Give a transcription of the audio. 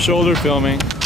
Shoulder filming.